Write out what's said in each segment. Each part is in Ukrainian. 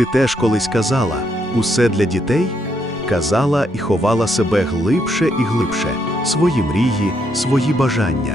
Ти теж колись казала усе для дітей? Казала і ховала себе глибше і глибше, свої мрії, свої бажання.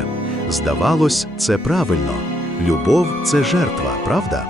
Здавалось, це правильно. Любов це жертва, правда?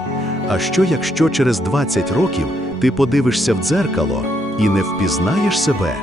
А що якщо через 20 років ти подивишся в дзеркало і не впізнаєш себе?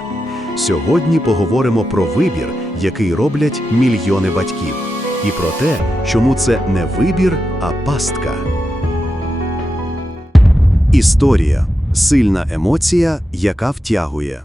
Сьогодні поговоримо про вибір, який роблять мільйони батьків, і про те, чому це не вибір, а пастка. Історія сильна емоція, яка втягує.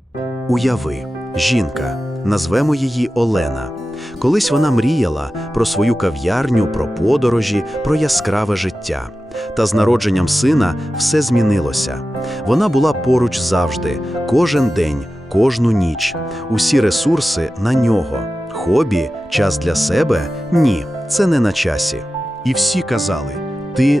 Уяви, жінка, назвемо її Олена. Колись вона мріяла про свою кав'ярню, про подорожі, про яскраве життя. Та з народженням сина все змінилося. Вона була поруч завжди, кожен день, кожну ніч. Усі ресурси на нього. Хобі, час для себе ні, це не на часі. І всі казали: ти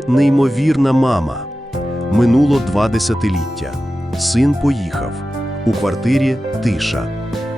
неймовірна мама. Минуло два десятиліття. Син поїхав. У квартирі тиша.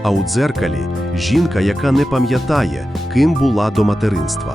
А у дзеркалі жінка, яка не пам'ятає, ким була до материнства.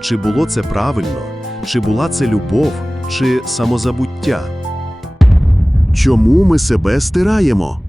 Чи було це правильно, чи була це любов, чи самозабуття? Чому ми себе стираємо?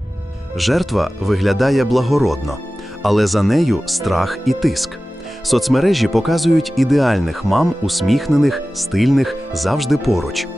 Жертва виглядає благородно, але за нею страх і тиск. Соцмережі показують ідеальних мам, усміхнених, стильних, завжди поруч.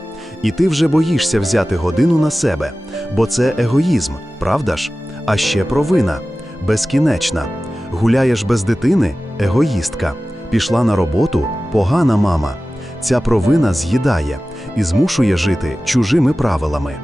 І ти вже боїшся взяти годину на себе, бо це егоїзм, правда ж? А ще провина безкінечна. Гуляєш без дитини егоїстка. Пішла на роботу погана мама. Ця провина з'їдає і змушує жити чужими правилами.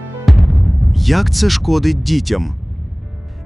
Як це шкодить дітям?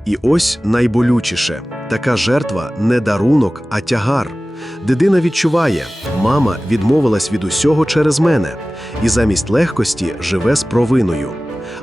І ось найболючіше така жертва не дарунок, а тягар. Дитина відчуває, мама відмовилась від усього через мене, і замість легкості живе з провиною.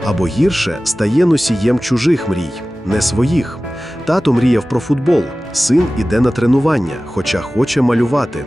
Або гірше стає носієм чужих мрій, не своїх. Тато мріяв про футбол, син іде на тренування, хоча хоче малювати.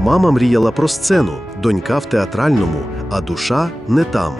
Мама мріяла про сцену, донька в театральному, а душа не там.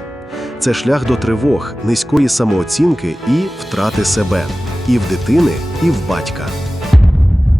Це шлях до тривог, низької самооцінки і втрати себе, і в дитини, і в батька.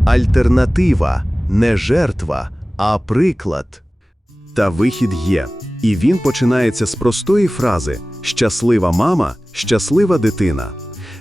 Альтернатива не жертва, а приклад. Та вихід є. І він починається з простої фрази: щаслива мама, щаслива дитина.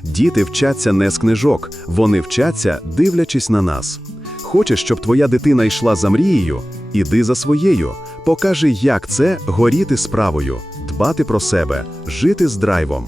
Діти вчаться не з книжок, вони вчаться, дивлячись на нас. Хочеш, щоб твоя дитина йшла за мрією? Іди за своєю. Покажи, як це горіти справою, дбати про себе, жити з драйвом.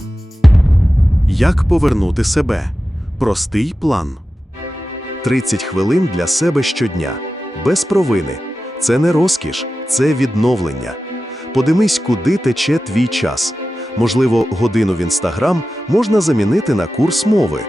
Як повернути себе? Простий план. 30 хвилин для себе щодня. Без провини. Це не розкіш, це відновлення. Подивись, куди тече твій час. Можливо, годину в інстаграм можна замінити на курс мови.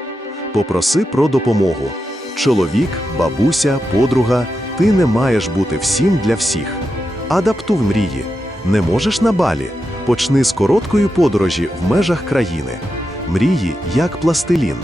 Попроси про допомогу. Чоловік, бабуся, подруга, ти не маєш бути всім для всіх. Адаптуй мрії. Не можеш на балі. Почни з короткої подорожі в межах країни. Мрії як пластилін.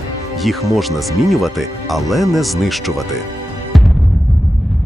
Їх можна змінювати, але не знищувати.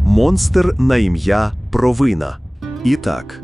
Монстр на ім'я Провина. І так,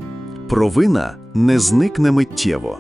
провина не зникне миттєво,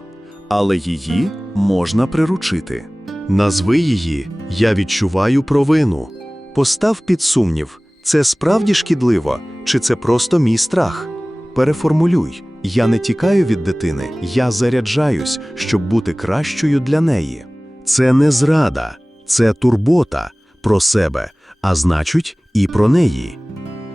але її можна приручити. Назви її Я відчуваю провину. Постав під сумнів, це справді шкідливо, чи це просто мій страх. Переформулюй: Я не тікаю від дитини, я заряджаюсь, щоб бути кращою для неї. Це не зрада, це турбота про себе, а значить, і про неї.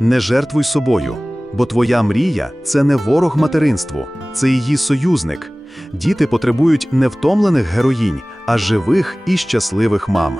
Не жертвуй собою, бо твоя мрія це не ворог материнству, це її союзник. Діти потребують не втомлених героїнь, а живих і щасливих мам.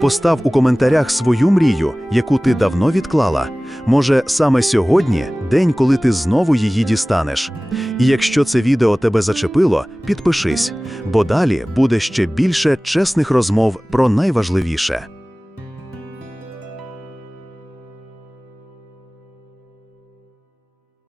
Постав у коментарях свою мрію, яку ти давно відклала. Може, саме сьогодні день, коли ти знову її дістанеш. І якщо це відео тебе зачепило, підпишись, бо далі буде ще більше чесних розмов про найважливіше.